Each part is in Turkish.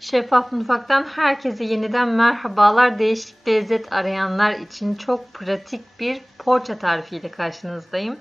Şeffaf Mutfak'tan herkese yeniden merhabalar. Değişik lezzet arayanlar için çok pratik bir poğaça tarifiyle karşınızdayım.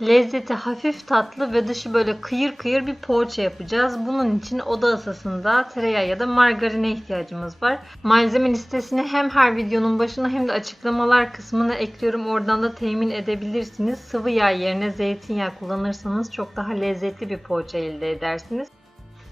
Lezzeti hafif tatlı ve dışı böyle kıyır kıyır bir poğaça yapacağız. Bunun için oda ısısında tereyağı ya da margarine ihtiyacımız var. Malzeme listesini hem her videonun başına hem de açıklamalar kısmına ekliyorum. Oradan da temin edebilirsiniz. Sıvı yağ yerine zeytinyağı kullanırsanız çok daha lezzetli bir poğaça elde edersiniz.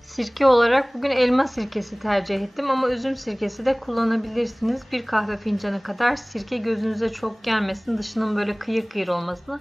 Sirke olarak bugün elma sirkesi tercih ettim ama üzüm sirkesi de kullanabilirsiniz. Bir kahve fincanı kadar sirke gözünüze çok gelmesin, dışının böyle kıyır kıyır olmasını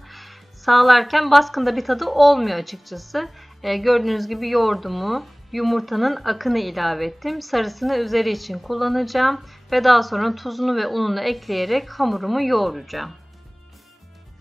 sağlarken baskında bir tadı olmuyor açıkçası. Ee, gördüğünüz gibi yoğurdumu, yumurtanın akını ilave ettim. Sarısını üzeri için kullanacağım ve daha sonra tuzunu ve ununu ekleyerek hamurumu yoğuracağım.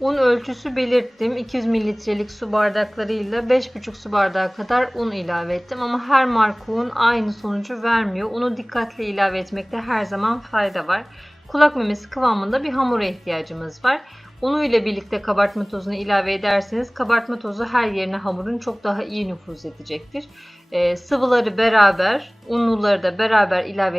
Un ölçüsü belirttim. 200 mililitrelik su bardaklarıyla 5,5 su bardağı kadar un ilave ettim. Ama her marka un aynı sonucu vermiyor. Unu dikkatli ilave etmekte her zaman fayda var. Kulak memesi kıvamında bir hamura ihtiyacımız var. Unu ile birlikte kabartma tozunu ilave ederseniz kabartma tozu her yerine hamurun çok daha iyi nüfuz edecektir. Ee, sıvıları beraber, unluları da beraber ilave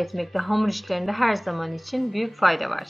etmekte hamur işlerinde her zaman için büyük fayda var.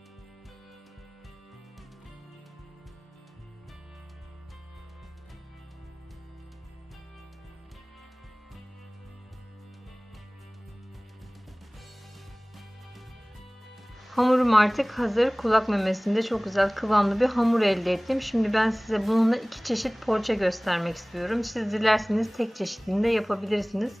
Hamurum artık hazır. Kulak memesinde çok güzel kıvamlı bir hamur elde ettim. Şimdi ben size bununla iki çeşit poğaça göstermek istiyorum. Siz dilerseniz tek çeşitinde yapabilirsiniz.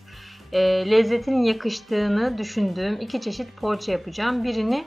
E, lezzetin yakıştığını düşündüğüm iki çeşit poğaça yapacağım. Birini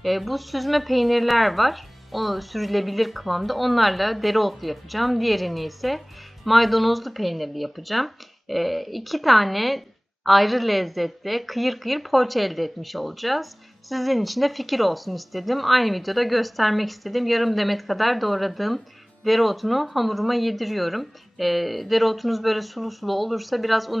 e, bu süzme peynirler var. O sürülebilir kıvamda. Onlarla dereotlu yapacağım. Diğerini ise maydanozlu peynirli yapacağım. E, iki tane ayrı lezzetli kıyır kıyır poğaça elde etmiş olacağız. Sizin için de fikir olsun istedim. Aynı videoda göstermek istedim. Yarım demet kadar doğradığım dereotunu hamuruma yediriyorum. E, dereotunuz böyle sulu sulu olursa biraz un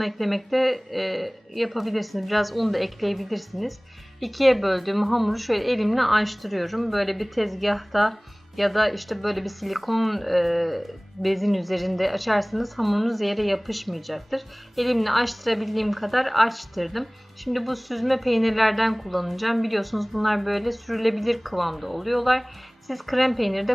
eklemekte e, yapabilirsiniz. Biraz un da ekleyebilirsiniz. İkiye böldüğüm hamuru şöyle elimle açtırıyorum. Böyle bir tezgahta ya da işte böyle bir silikon e, bezin üzerinde açarsanız hamurunuz yere yapışmayacaktır. Elimle açtırabildiğim kadar açtırdım. Şimdi bu süzme peynirlerden kullanacağım. Biliyorsunuz bunlar böyle sürülebilir kıvamda oluyorlar. Siz krem peyniri de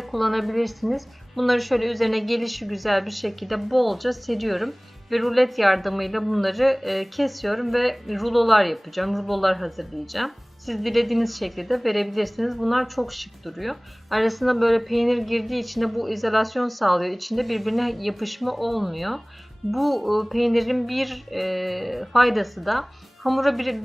kullanabilirsiniz. Bunları şöyle üzerine gelişi güzel bir şekilde bolca seriyorum. Ve rulet yardımıyla bunları e, kesiyorum ve rulolar yapacağım. Rulolar hazırlayacağım. Siz dilediğiniz şekilde verebilirsiniz. Bunlar çok şık duruyor. Arasında böyle peynir girdiği için de bu izolasyon sağlıyor. İçinde birbirine yapışma olmuyor. Bu e, peynirin bir e, faydası da hamura bir,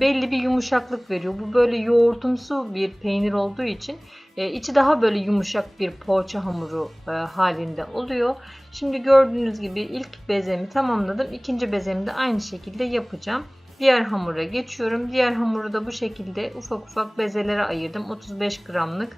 belli bir yumuşaklık veriyor. Bu böyle yoğurtumsu bir peynir olduğu için e, içi daha böyle yumuşak bir poğaça hamuru halinde oluyor. Şimdi gördüğünüz gibi ilk bezemi tamamladım. İkinci bezemi de aynı şekilde yapacağım. Diğer hamura geçiyorum. Diğer hamuru da bu şekilde ufak ufak bezelere ayırdım. 35 gramlık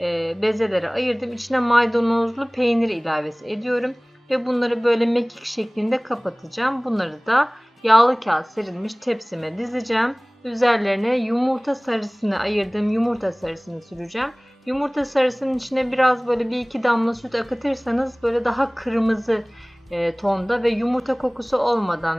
e, bezelere ayırdım. İçine maydanozlu peynir ilavesi ediyorum. Ve bunları böyle mekik şeklinde kapatacağım. Bunları da yağlı kağıt serilmiş tepsime dizeceğim. Üzerlerine yumurta sarısını ayırdığım yumurta sarısını süreceğim. Yumurta sarısının içine biraz böyle bir iki damla süt akıtırsanız böyle daha kırmızı e, tonda ve yumurta kokusu olmadan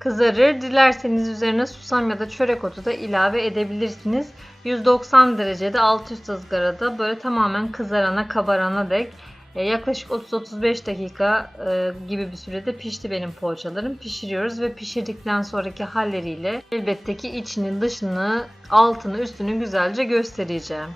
kızarır. Dilerseniz üzerine susam ya da çörek otu da ilave edebilirsiniz. 190 derecede alt üst ızgarada böyle tamamen kızarana kabarana dek e, yaklaşık 30-35 dakika e, gibi bir sürede pişti benim poğaçalarım. Pişiriyoruz ve pişirdikten sonraki halleriyle elbette ki içini, dışını, altını, üstünü güzelce göstereceğim.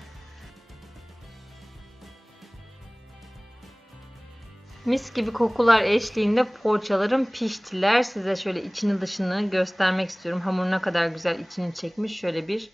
Mis gibi kokular eşliğinde poğaçalarım piştiler. Size şöyle içini dışını göstermek istiyorum. Hamur ne kadar güzel içini çekmiş. Şöyle bir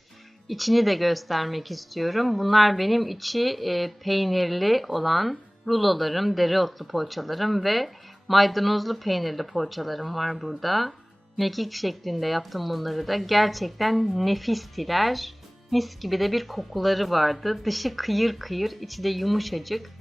içini de göstermek istiyorum. Bunlar benim içi e, peynirli olan rulolarım, dereotlu poğaçalarım ve maydanozlu peynirli poğaçalarım var burada. Mekik şeklinde yaptım bunları da. Gerçekten nefistiler. Mis gibi de bir kokuları vardı. Dışı kıyır kıyır, içi de yumuşacık.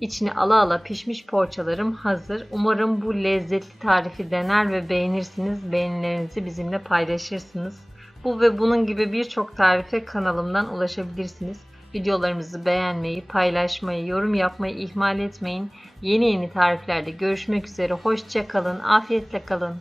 İçini ala ala pişmiş poğaçalarım hazır. Umarım bu lezzetli tarifi dener ve beğenirsiniz. Beğenilerinizi bizimle paylaşırsınız. Bu ve bunun gibi birçok tarife kanalımdan ulaşabilirsiniz. Videolarımızı beğenmeyi, paylaşmayı, yorum yapmayı ihmal etmeyin. Yeni yeni tariflerde görüşmek üzere. Hoşça kalın, afiyetle kalın.